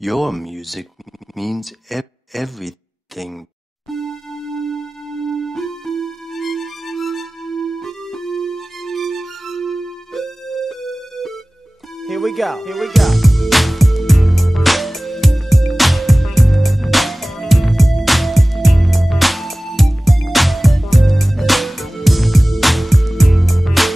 Your music means everything. Here we go. Here we go.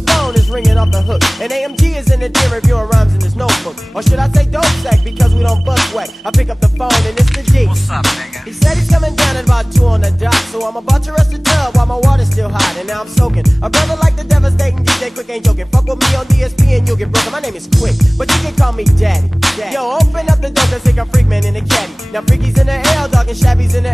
Phone is ringing off the hook. And AMG is in the den reviewing rhymes in his notebook. Or should I say dope sack because we don't bust whack. I pick up the phone and it's the G. What's up, nigga? He said he's coming down at about two on the dot, so I'm about to rush the tub while my water's still hot, and now I'm soaking. A brother like the devastating DJ Quik ain't joking. Fuck with me on DSP and you'll get broken. My name is Quik, but you can call me Daddy. Yo, open up the door, cause take a freak man in the caddy. Now Freaky's in the L, dog, and Shabby's in the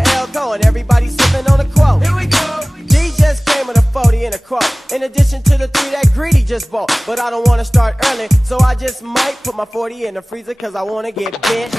L, co, and everybody's sipping on a quote. Here we go. D just came with a 40 and a quote. In addition to the three that Greedy just bought. But I don't wanna start early, so I just might put my 40 in the freezer, cause I wanna get bent.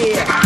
Yeah.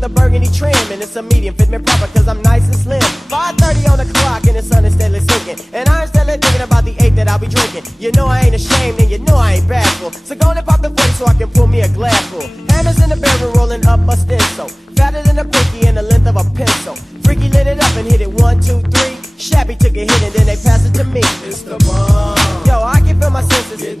The burgundy trim, and it's a medium, fit me proper cause I'm nice and slim. 5.30 on the clock and the sun is steadily sinking. And I'm steadily thinking about the eight that I'll be drinking. You know I ain't ashamed and you know I ain't bashful. So go and pop the 40 so I can pull me a glass full. Hammers in the barrel rolling up a stencil. Fatter than a pinky and the length of a pencil. Freaky lit it up and hit it one, two, three. Shabby took a hit and then they passed it to me. It's the bomb. Yo, I can feel my senses. Get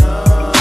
numb.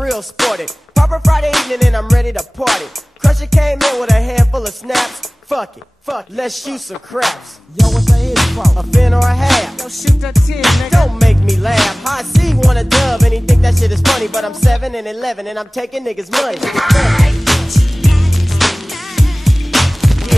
Real sporty. Proper Friday evening and I'm ready to party. Crusher came in with a handful of snaps. Fuck it, fuck it. Let's shoot some craps. Yo, what's the hit for? A fin or a half. Yo, shoot that 10, nigga. Don't make me laugh. I see one a dub and he think that shit is funny, but I'm 7 and 11 and I'm taking niggas' money.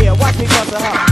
Yeah, watch me bust a hop.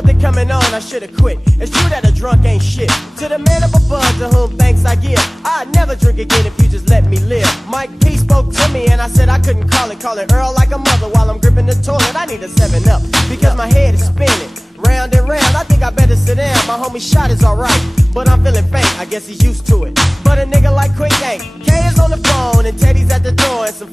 Felt it coming on, I should've quit. It's true that a drunk ain't shit. To the man up above, to whom thanks I give. I'd never drink again if you just let me live. Mike P spoke to me and I said I couldn't call it. Call it Earl like a mother while I'm gripping the toilet. I need a 7 up because my head is spinning. Round and round, I think I better sit down. My homie shot is alright, but I'm feeling faint. I guess he's used to it. But a nigga like Quik ain't. K is on the phone and Teddy's at the door. And some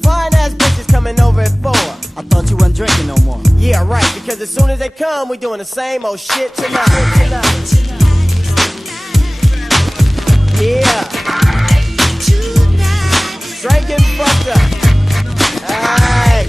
fine ass bitches coming over at 4. I thought you weren't drinking no more. Yeah, right, because as soon as they come, we doing the same old shit tonight. Yeah, drinking fucked up. Alright.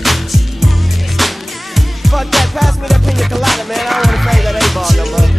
Fuck that, pass me that pina colada, man. I don't wanna play that A-ball no more.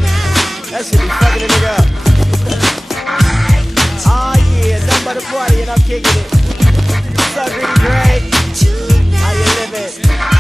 That shit be fucking a nigga up. Oh yeah, nothing but a party and I'm kicking it. What's up, Greedy Greg? How you living?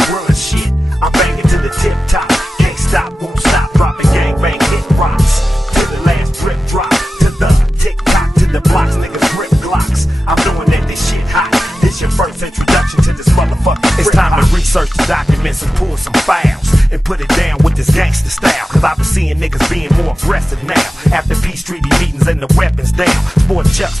Run shit. I'm banging to the tip top, can't stop, won't stop, dropping gang bang hit rocks to the last drip drop to the tick tock to the blocks, niggas grip glocks. I'm doing that this shit hot. This your first introduction to this motherfucker. It's time to research the documents and pull some files and put it down with this gangster style. Cause I've been seeing niggas being more aggressive now. After peace treaty meetings and the weapons down. Sport chucks,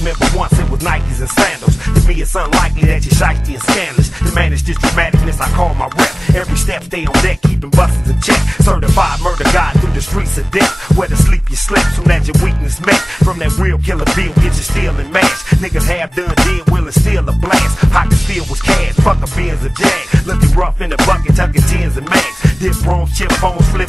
remember once it was Nikes and sandals. To me, it's unlikely that you're shiesty and scandalous. To manage this dramaticness, I call my rep. Every step stay on deck, keeping busters in check. Certified murder god through the streets of death. Where to sleep, you slept, soon as your weakness met. From that real killer bill, get you stealing match. Niggas have done dead, will and steal a blast. Pockets filled with cash, fuck a Benz a jag. Looking rough in the bucket, tucking tens and mags. Dip bronze, chip phones, flip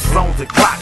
zones and clock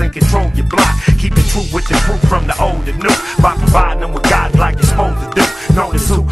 and control your block. Keep it true with the crew from the old and new. By providing them with God like you're supposed to do. Known as who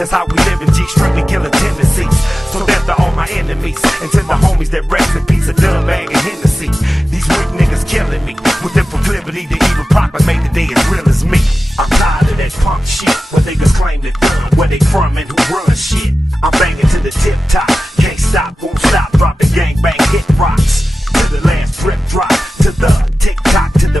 That's how we live in G strictly killer tendencies. So death to all my enemies. And to the homies that rest in peace of bag and Hennessy. These weak niggas killing me. With their proclivity to even proclamate the day as real as me. I'm tired of that punk shit. Where niggas claim to done. Where they from and who run shit. I'm banging to the tip top. Can't stop, won't stop. Dropping gang bang hit rocks to the last drip drop, to the tick tock, to the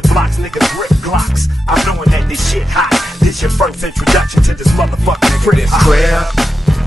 blocks, niggas grip glocks. I'm knowing that this shit hot. This your first introduction to this motherfucking ah. crib.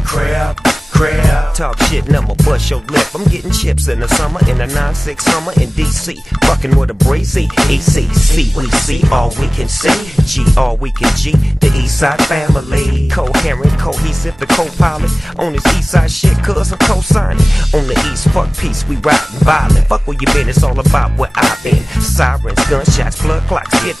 Crab, crab, crab. Talk shit, number bust your lip. I'm getting chips in the summer, in the 9-6 summer in DC. Fucking with a breezy. ECC, we see all we can see. G, all we can G. The East Side family. Coherent, cohesive, the co-pilot. On this East Side shit, cuz I'm co-signing. On the East, fuck peace, we riding violent. Fuck where you been, it's all about where I've been. Sirens, gunshots, blood clocks get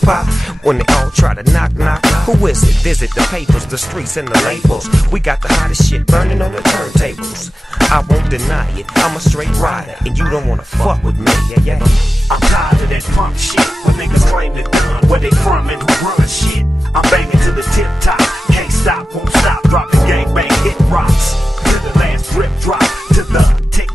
pop. When they all try to knock, knock. Who is it? Visit the papers, the streets, and the labels. We got the hottest shit burning on the turntables. I won't deny it, I'm a straight rider, and you don't wanna fuck with me, yeah, yeah. I'm tired of that punk shit. When niggas claim they done, where they from and who run shit. I'm banging to the tip top, can't stop, won't stop. Dropping gang bang hit rocks to the last drip drop, to the tick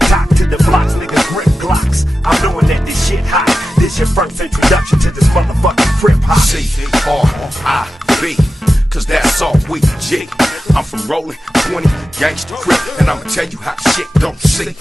tock, to the blocks, niggas grip glocks. I'm knowing that this shit hot. This your first introduction to this motherfucking crip hop. C R I B. Cause that's all we jig. I'm from Rolling 20, gangsta crip, and I'ma tell you how shit don't see.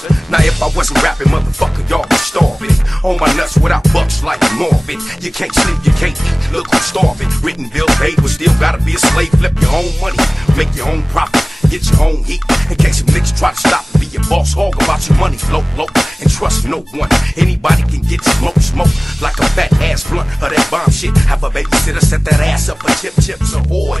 Now if I wasn't rapping, motherfucker, y'all be starving. On my nuts without bucks like morbid. You can't sleep, you can't eat. Look who's starving. Written bill paid, but still gotta be a slave. Flip your own money, make your own profit, get your own heat. In case some niggas try to stop be your boss hog about your money, low, low, and trust no one. Anybody can get smoke, smoke like a fat ass blunt of that bomb shit. Have a babysitter set that ass up for chip chips ahoy.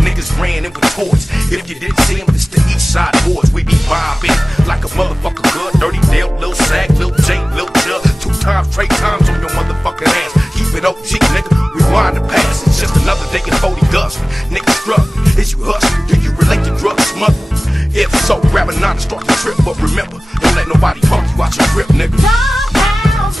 Niggas ran in with toys. If you didn't see them, it's the east side boys. We be bombing like a motherfucker good. Dirty Dale, Lil Sag, Lil J, Lil Jug. Two times, three times on your motherfucking ass. Keep it OG, nigga. Rewind the past. It's just another day in 40 dust. Niggas struggling. Is you hustling? Do you relate to drug smuggling? If so, grab a nine and start the trip. But remember, don't let nobody talk you out your grip, nigga. Compounds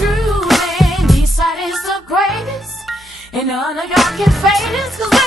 ruling, east side is the greatest. And none of y'all can fade us,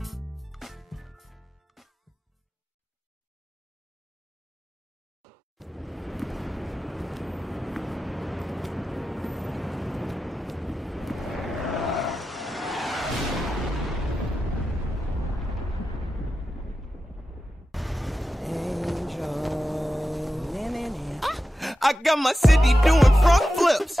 I got my city doing front flips.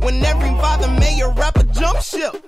When every father mayor rapper jump ship.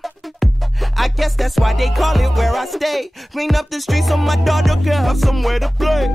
I guess that's why they call it where I stay. Clean up the streets so my daughter can have somewhere to play.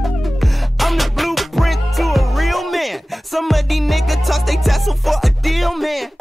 I'm the blueprint to a real man. Some of these niggas toss they tassel for a deal, man.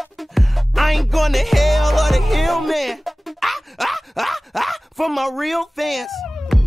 I ain't going to hell or the hill, man. Ah, ah, ah, ah, for my real fans.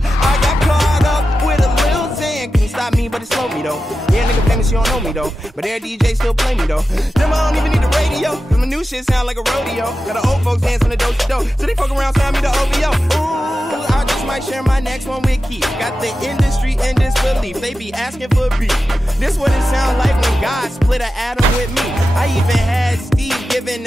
I got caught up with a Lil Xan. Couldn't stop me, but it slowed me though. Yeah, nigga famous, you don't know me though. But their DJ still play me though. Them I don't even need the radio. Cause my new shit sound like a rodeo. Got the old folks dancing the dope dope. So they fuck around, sound me the OVO. Ooh, I just might share my next one with Keith. Got the industry in disbelief. They be asking for beef. This what it sound like when God split an atom with me. I even had Steve giving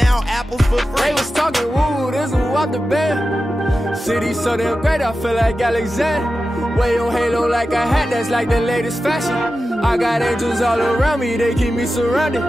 out apples for free. They was talking woo, this is what the band. City so damn great, I feel like Alexander. Way on Halo like a hat, that's like the latest fashion. I got angels all around me, they keep me surrounded. Who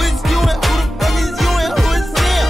is you and who the fuck is you and who is them?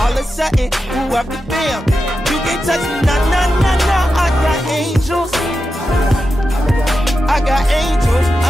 All of a sudden, who after them? You can't touch me, nah, nah, nah, nah. I got angels. I got angels.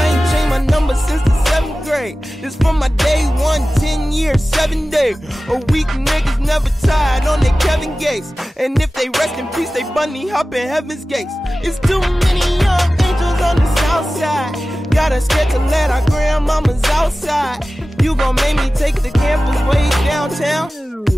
My number since the seventh grade. This from my day one, ten years, seven days. A week niggas never tired on their Kevin Gates. And if they rest in peace, they bunny hop in heaven's gates. It's too many young angels on the south side. Got us scared to let our grandmamas outside. You gon' make me take the campus way downtown.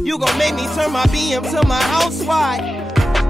You gon' make me turn my BM to my house wide.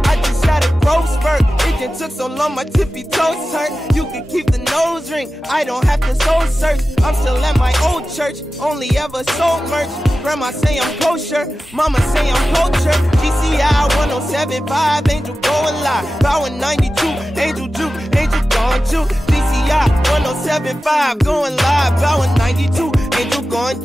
I just had a growth spurt. It took so long, my tippy toes hurt. You can keep the nose ring. I don't have to soul search. I'm still at my old church. Only ever sold merch. Grandma say I'm kosher. Mama say I'm culture. GCI 1075, Angel going live. Power 92, Angel Juke, Angel gone juke. GCI 1075, going live. Power 92, Angel going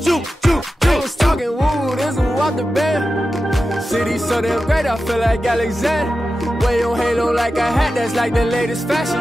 juke, juke, juke. was talking woo, this was what the band. City so damn great, I feel like Alexander. Way on Halo like a hat, that's like the latest fashion.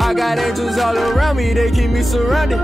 I got angels all around me, they keep me surrounded.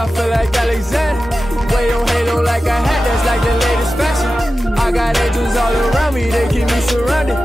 I feel like Alexander. Way on Halo like a hat, that's like all around me, they keep me surrounded.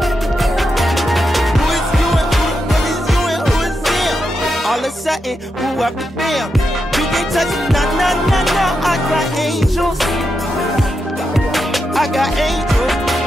Who is you and who the fuck is you and who is them? All of a sudden, who after them? You can't touch me, nah, nah, nah, nah. I got angels. I got angels.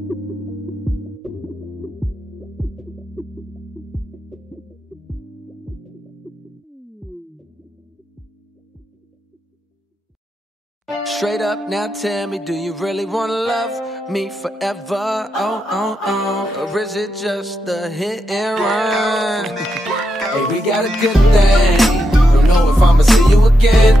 Straight up now tell me, do you really wanna love me forever? Oh, oh, oh. Or is it just a hit and run? hey, we got a good thing. Don't know if I'ma see you again.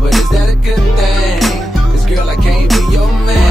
But is that a good thing? Cause girl, I can't be your man.